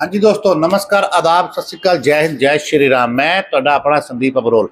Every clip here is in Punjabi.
ਹਾਂਜੀ ਦੋਸਤੋ, ਨਮਸਕਾਰ, ਆਦਾਬ, ਸਤਿ ਸ਼੍ਰੀ ਅਕਾਲ, ਜੈ ਹਿੰਦ, ਜੈ ਸ਼੍ਰੀ ਰਾਮ। ਮੈਂ ਤੁਹਾਡਾ ਆਪਣਾ ਸੰਦੀਪ ਅਬਰੋਲ।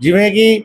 ਜਿਵੇਂ ਕਿ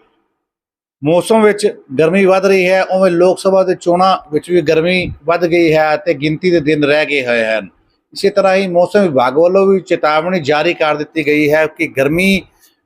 ਮੌਸਮ ਵਿੱਚ ਗਰਮੀ ਵੱਧ ਰਹੀ ਹੈ, ਉਵੇਂ ਲੋਕ ਸਭਾ ਦੇ ਚੋਣਾਂ ਵਿੱਚ ਵੀ ਗਰਮੀ ਵੱਧ ਗਈ ਹੈ ਤੇ ਗਿਣਤੀ ਦੇ ਦਿਨ ਰਹਿ ਗਏ ਹੋਏ ਹਨ। ਇਸੇ ਤਰ੍ਹਾਂ ਹੀ ਮੌਸਮ ਵਿਭਾਗ ਵੱਲੋਂ ਵੀ ਚੇਤਾਵਨੀ ਜਾਰੀ ਕਰ ਦਿੱਤੀ ਗਈ ਹੈ ਕਿ ਗਰਮੀ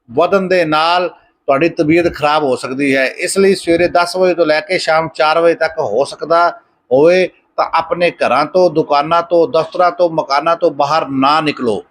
ਵਧਣ ਦੇ ਨਾਲ ਤੁਹਾਡੀ ਤਬੀਅਤ ਖਰਾਬ ਹੋ ਸਕਦੀ ਹੈ। ਇਸ ਲਈ ਸਵੇਰੇ 10 ਵਜੇ ਤੋਂ ਲੈ ਕੇ ਸ਼ਾਮ 4 ਵਜੇ ਤੱਕ ਹੋ ਸਕਦਾ ਹੋਵੇ ਤਾਂ ਆਪਣੇ ਘਰਾਂ ਤੋਂ, ਦੁਕਾਨਾਂ ਤੋਂ, ਦਫ਼ਤਰਾਂ ਤੋਂ, ਮਕਾਨਾਂ ਤੋਂ ਬਾਹਰ ਨਾ ਨਿਕਲੋ।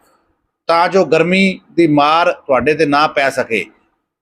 ਤਾਂ ਜੋ ਗਰਮੀ ਦੀ ਮਾਰ ਤੁਹਾਡੇ ਤੇ ਨਾ ਪੈ ਸਕੇ।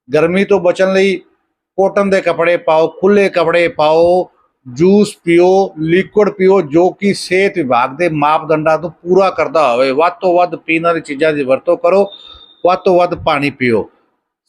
ਗਰਮੀ ਤੋਂ ਬਚਣ ਲਈ ਕੋਟਨ ਦੇ ਕੱਪੜੇ ਪਾਓ ਖੁੱਲੇ ਕੱਪੜੇ ਪਾਓ, ਜੂਸ ਪੀਓ, ਲਿਕੁਇਡ ਪੀਓ, ਜੋ ਕਿ ਸਿਹਤ ਵਿਭਾਗ ਦੇ ਮਾਪਦੰਡਾਂ ਤੋਂ ਪੂਰਾ ਕਰਦਾ ਹੋਵੇ। ਵੱਧ ਤੋਂ ਵੱਧ ਪੀਣ ਵਾਲੀ ਚੀਜ਼ਾਂ ਦੀ ਵਰਤੋਂ ਕਰੋ, ਵੱਧ ਤੋਂ ਵੱਧ ਪਾਣੀ ਪੀਓ।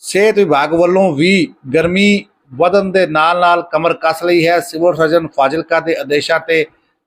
ਸਿਹਤ ਵਿਭਾਗ ਵੱਲੋਂ ਵੀ ਗਰਮੀ ਵਧਣ ਦੇ ਨਾਲ ਨਾਲ ਕਮਰ ਕੱਸ ਲਈ ਹੈ। ਸਿਵਲ ਸਰਜਨ ਫਾਜ਼ਿਲਕਾ ਦੇ ਆਦੇਸ਼ਾਂ ਤੇ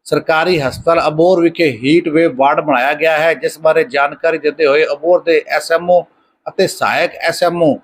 ਸਰਕਾਰੀ ਹਸਪਤਾਲ ਅਬੋਰ ਵਿਖੇ ਹੀਟ ਵੇਵ ਵਾਰਡ ਬਣਾਇਆ ਗਿਆ ਹੈ, ਜਿਸ ਬਾਰੇ ਜਾਣਕਾਰੀ ਦਿੰਦੇ ਹੋਏ ਅਬੋਰ ਦੇ ਐਸਐਮਓ ਅਤੇ ਸਹਾਇਕ ਐਸਐਮਓ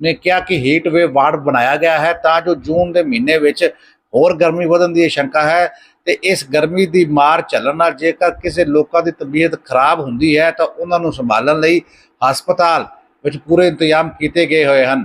ਨੇ ਕਿਹਾ ਕਿ ਹੀਟ ਵੇਵ ਵਾਰਡ ਬਣਾਇਆ ਗਿਆ ਹੈ, ਤਾਂ ਜੋ ਜੂਨ ਦੇ ਮਹੀਨੇ ਵਿੱਚ ਹੋਰ ਗਰਮੀ ਵਧਣ ਦੀ ਸ਼ੰਕਾ ਹੈ ਤੇ ਇਸ ਗਰਮੀ ਦੀ ਮਾਰ ਚੱਲਣ ਨਾਲ ਜੇਕਰ ਕਿਸੇ ਲੋਕਾਂ ਦੀ ਤਬੀਅਤ ਖਰਾਬ ਹੁੰਦੀ ਹੈ, ਤਾਂ ਉਹਨਾਂ ਨੂੰ ਸੰਭਾਲਣ ਲਈ ਹਸਪਤਾਲ ਵਿੱਚ ਪੂਰੇ ਇੰਤਜ਼ਾਮ ਕੀਤੇ ਗਏ ਹੋਏ ਹਨ।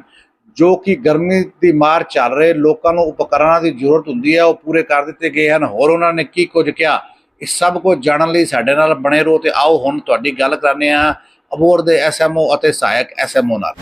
ਜੋ ਕਿ ਗਰਮੀ ਦੀ ਮਾਰ ਚੱਲ ਰਹੇ, ਲੋਕਾਂ ਨੂੰ ਉਪਕਰਨਾਂ ਦੀ ਜ਼ਰੂਰਤ ਹੁੰਦੀ ਹੈ, ਉਹ ਪੂਰੇ ਕਰ ਦਿੱਤੇ ਗਏ ਹਨ। ਹੋਰ ਉਹਨਾਂ ਨੇ ਕੀ ਕੁਝ ਕਿਹਾ? ਇਹ ਸਭ ਕੁਝ ਜਾਣਨ ਲਈ ਸਾਡੇ ਨਾਲ ਬਣੇ ਰਹੋ ਤੇ ਆਓ ਹੁਣ ਤੁਹਾਡੀ ਗੱਲ ਕਰਨੇ ਆ ਅਬੋਰ ਦੇ ਐਸਐਮਓ ਅਤੇ ਸਹਾਇਕ ਐਸਐਮਓ ਨਾਲ।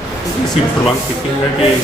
ਅਸੀਂ ਪ੍ਰਬੰਧ ਕੀਤੇ ਹੈ ਕਿ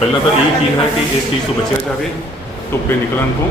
ਪਹਿਲਾਂ ਤਾਂ ਇਹ ਕੀ ਹੈ ਕਿ ਇਸ ਚੀਜ਼ ਤੋਂ ਬਚਿਆ ਜਾਵੇ, ਧੁੱਪੇ ਨਿਕਲਣ ਤੋਂ।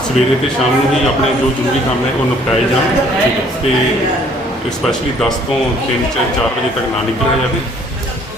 ਸਵੇਰੇ ਤੇ ਸ਼ਾਮ ਨੂੰ ਹੀ ਆਪਣੇ ਜੋ ਜ਼ਰੂਰੀ ਕੰਮ ਹੈ ਉਹ ਨਿਪਟਾਏ ਜਾਣ। ਤੇ ਸਪੈਸ਼ਲੀ 10 ਤੋਂ 3 4 ਵਜੇ ਤੱਕ ਨਾ ਨਿਕਲਿਆ ਜਾਵੇ।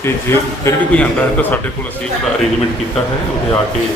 ਤੇ ਜੇ ਫਿਰ ਵੀ ਕੋਈ ਆਂਦਾ ਹੈ ਤਾਂ ਸਾਡੇ ਕੋਲ ਅਸੀਂ ਉਹਦਾ ਅਰੇਂਜਮੈਂਟ ਕੀਤਾ ਹੈ ਉਹਦੇ ਆ ਕੇ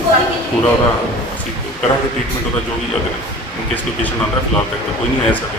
ਪੂਰਾ ਉਹਦਾ ਅਸੀਂ ਕਰਾਂਗੇ ਟ੍ਰੀਟਮੈਂਟ ਉਹਦਾ ਜੋ ਵੀ ਅਗਰ ਕਿਸ ਕੋਈ ਪੇਸ਼ੈਂਟ ਆਉਂਦਾ ਹੈ, ਫਿਲਹਾਲ ਤੱਕ ਤਾਂ ਕੋਈ ਨਹੀਂ ਆਇਆ ਸਾਡੇ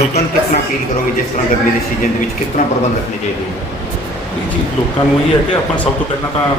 ਲੋਕਾਂ ਨੂੰ ਤਰ੍ਹਾਂ ਅਪੀਲ ਕਰੋਗੇ ਜਿਸ ਤਰ੍ਹਾਂ ਗਰਮੀ ਦੇ ਸੀਜ਼ਨ ਦੇ ਵਿੱਚ ਕਿਸ ਤਰ੍ਹਾਂ ਪ੍ਰਬੰਧ ਰੱਖਣੇ ਚਾਹੀਦੇ ਨੇ? ਜੀ ਲੋਕਾਂ ਨੂੰ ਇਹ ਹੈ ਕਿ ਆਪਾਂ ਸਭ ਤੋਂ ਪਹਿਲਾਂ ਤਾਂ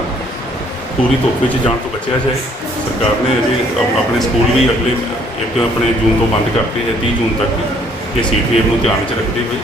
ਪੂਰੀ ਧੁੱਪ ਵਿੱਚ ਜਾਣ ਤੋਂ ਬਚਿਆ ਜਾਏ। ਸਰਕਾਰ ਨੇ ਅਜੇ ਆਪ- ਆਪਣੇ ਸਕੂਲ ਵੀ ਅਗਲੇ ਇੱਕ ਆਪਣੇ ਜੂਨ ਤੋਂ ਬੰਦ ਕਰਤੇ ਹੈ 30 ਜੂਨ ਤੱਕ। ਇਹ ਸੀਟ ਵੇਵ ਨੂੰ ਧਿਆਨ ਵਿੱਚ ਰੱਖਦੇ ਹੋਏ।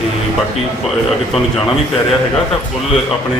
ਤੇ ਬਾਕੀ ਅਗਰ ਤੁਹਾਨੂੰ ਜਾਣਾ ਵੀ ਪੈ ਰਿਹਾ ਹੈਗਾ, ਤਾਂ ਫੁੱਲ ਆਪਣੇ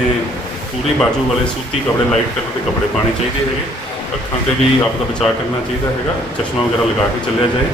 ਪੂਰੇ ਬਾਜੂ ਵਾਲੇ ਸੂਤੀ ਕੱਪੜੇ ਲਾਈਟ ਕਲਰ ਦੇ ਕੱਪੜੇ ਪਾਣੇ ਚਾਹੀਦੇ ਹੈਗੇ। ਅੱਖਾਂ ਤੇ ਵੀ ਆਪ ਦਾ ਬਚਾਅ ਕਰਨਾ ਚਾਹੀਦਾ ਹੈਗਾ। ਚਸ਼ਮਾ ਵਗੈਰਾ ਲਗਾ ਕੇ ਚੱਲਿਆ ਜਾਏ।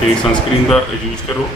ਤੇ ਸਨਸਕ੍ਰੀਨ ਦਾ ਯੂਜ਼ ਕਰੋ।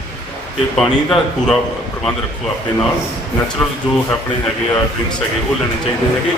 ਤੇ ਪਾਣੀ ਦਾ ਪੂਰਾ ਪ੍ਰਬੰਧ ਰੱਖੋ ਆਪਣੇ ਨਾਲ। ਨੈਚੁਰਲ ਜੋ ਆਪਣੇ ਹੈਗੇ ਆ ਡਰਿੰਕਸ ਹੈਗੇ ਉਹ ਲੈਣੇ ਚਾਹੀਦੇ ਹੈਗੇ।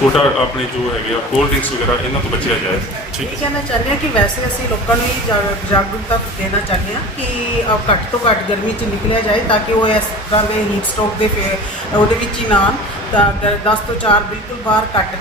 ਛੋਟਾ ਆਪਣੇ ਜੋ ਹੈਗੇ ਆ ਕੋਲਡ ਡਰਿੰਕਸ ਵਗੈਰਾ ਇਹਨਾਂ ਤੋਂ ਬਚਿਆ ਜਾਏ। ਠੀਕ ਇਹ ਕਹਿਣਾ ਚਾਹੁੰਦੇ ਹਾਂ ਕਿ ਵੈਸੇ ਅਸੀਂ ਲੋਕਾਂ ਨੂੰ ਹੀ ਜਾ- ਜਾਗਰੂਕਤਾ ਦੇਣਾ ਚਾਹੁੰਦੇ ਹਾਂ ਕਿ ਅਹ ਘੱਟ ਤੋਂ ਘੱਟ ਗਰਮੀ 'ਚ ਨਿਕਲਿਆ ਜਾਏ ਤਾਂ ਕਿ ਉਹ ਇਸ ਤਰ੍ਹਾਂ ਦੇ ਹੀਟ ਸਟ੍ਰੋਕ ਦੇ ਫੇ- ਉਹਦੇ ਵਿੱਚ ਹੀ ਨਾ ਆਉਣ। ਤਾਂ 10 ਤੋਂ 4 ਬਿਲਕੁਲ ਬਾਹਰ ਘੱਟ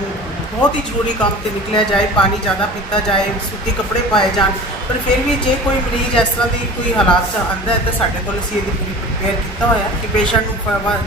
ਬਹੁਤ ਹੀ ਜ਼ਰੂਰੀ ਕੰਮ ਤੇ ਨਿਕਲਿਆ ਜਾਏ, ਪਾਣੀ ਜ਼ਿਆਦਾ ਪੀਤਾ ਜਾਏ ਸੂਤੀ ਕੱਪੜੇ ਪਾਏ ਜਾਣ। ਪਰ ਫਿਰ ਵੀ ਜੇ ਕੋਈ ਮਰੀਜ਼ ਇਸ ਤਰ੍ਹਾਂ ਦੀ ਕੋਈ ਹਾਲਾਤ 'ਚ ਆਉਂਦਾ ਹੈ, ਤਾਂ ਸਾਡੇ ਕੋਲ ਅਸੀਂ ਇਹਦੀ ਪੂਰੀ ਪ੍ਰਪੇਅਰ ਕੀਤਾ ਹੋਇਆ ਕਿ ਪੇਸ਼ੈਂਟ ਨੂੰ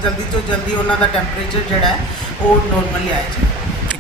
ਜਲਦੀ ਤੋਂ ਜਲਦੀ ਉਹਨਾਂ ਦਾ ਟੈਂਪਰੇਚਰ ਜਿਹੜਾ ਹੈ, ਉਹ ਨੋਰਮਲ ਆਇਆ ਜਾਏ।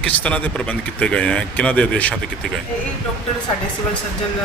ਕਿਸ ਤਰ੍ਹਾਂ ਦੇ ਪ੍ਰਬੰਧ ਕੀਤੇ ਗਏ ਆ ਕਿਹਨਾਂ ਦੇ ਆਦੇਸ਼ਾਂ ਤੇ ਕੀਤੇ ਗਏ? ਇਹ ਡਾਕਟਰ ਸਾਡੇ civil surgeon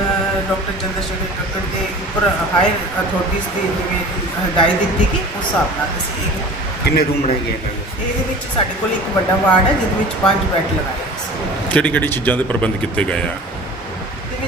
doctor Chander Shekhar doctor ਦੇ ਉੱਪਰ ਹਾਇਰ ਅਥਾਰਟੀਜ਼ ਦੀ ਜਿਵੇਂ ਹਦਾਇਤ ਦਿੱਤੀ ਕਿ ਉਸ ਹਿਸਾਬ ਨਾਲ ਅਸੀਂ ਇਹ ਕਿੰਨੇ ਰੂਮ ਬਣਾਏ ਗਏ ਹੈ ਇਹਦੇ ਵਿੱਚ ਸਾਡੇ ਕੋਲ ਇੱਕ ਵੱਡਾ ਵਾਰਡ ਹੈ ਜਿਹਦੇ ਵਿੱਚ ਪੰਜ ਬੈੱਡ ਲਗਾਏ ਹੋਏ ਸੀ। ਕਿਹੜੀ ਕਿਹੜੀ ਚੀਜ਼ਾਂ ਦੇ ਪ੍ਰਬੰਧ ਕੀਤੇ ਗਏ ਆ?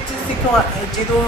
ਵਿੱਚ ਸਿੱਖੋ ਜਦੋਂ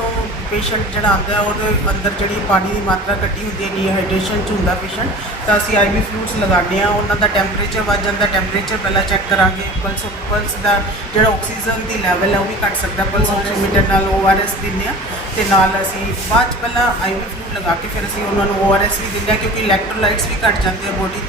ਪੇਸ਼ੈਂਟ ਜਿਹੜਾ ਆਉਂਦਾ ਉਹਦੇ ਅੰਦਰ ਜਿਹੜੀ ਪਾਣੀ ਦੀ ਮਾਤਰਾ ਘਟੀ ਹੁੰਦੀ ਹੈ ਡੀਹਾਈਡਰੇਸ਼ਨ ਚ ਹੁੰਦਾ ਪੇਸ਼ੈਂਟ ਤਾਂ ਅਸੀਂ ਆਈਵੀ ਫਲੂਇਡਸ ਲਗਾਉਂਦੇ ਆ ਉਹਨਾਂ ਦਾ ਟੈਂਪਰੇਚਰ ਵੱਧ ਜਾਂਦਾ ਟੈਂਪਰੇਚਰ ਪਹਿਲਾਂ ਚੈੱਕ ਕਰਾਂਗੇ। ਪਲਸ ਪਲਸ ਦਾ ਜਿਹੜਾ ਆਕਸੀਜਨ ਦੀ ਲੈਵਲ ਹੈ, ਉਹ ਵੀ ਘਟ ਸਕਦਾ। ਪਲਸ ਆਕਸੀਮੀਟਰ ਨਾਲ ORS ਦਿੰਦੇ ਆ ਤੇ ਨਾਲ ਅਸੀਂ ਬਾਅਦ 'ਚ ਪਹਿਲਾਂ ਆਈਵੀ ਫਲੂਇਡ ਲਗਾ ਕੇ ਫਿਰ ਅਸੀਂ ਉਹਨਾਂ ਨੂੰ ORS ਵੀ ਦਿੰਦੇ ਆ ਕਿਉਂਕਿ ਇਲੈਕਟ੍ਰੋਲਾਈਟਸ ਵੀ ਘਟ ਜਾਂਦੇ ਆ ਬੋਡੀ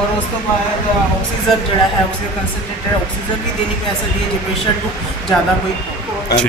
ਔਰ ਉਸ ਤੋਂ ਬਾਅਦ ਆਕਸੀਜਨ ਜਿਹੜਾ ਹੈ ਆਕਸੀਜਨ ਕੰਸਨਟ੍ਰੇਟਡ ਆਕਸੀਜਨ ਵੀ ਦੇਣੀ ਪੈ ਸਕਦੀ ਹੈ ਜੇ ਪੇਸ਼ੈਂਟ ਨੂੰ ਜ਼ਿਆਦਾ ਕੋਈ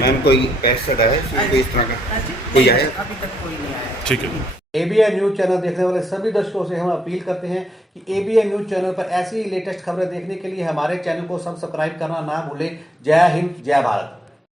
मैम कोई पैसा हाँ कोई इस तरह का हाँ कोई आया? अभी तक कोई नहीं आया। ठीक है। एबीएन न्यूज़ चैनल देखने वाले सभी दर्शकों से हम अपील करते हैं कि एबीएन न्यूज़ चैनल पर ऐसी लेटेस्ट खबरें देखने के लिए हमारे चैनल को सब्सक्राइब करना ना भूलें। जय हिंद जय भारत।